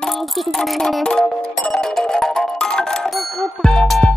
Thank you.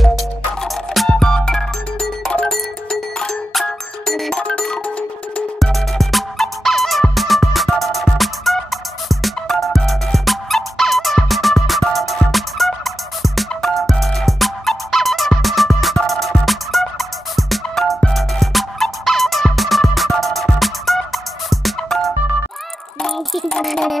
magic banana.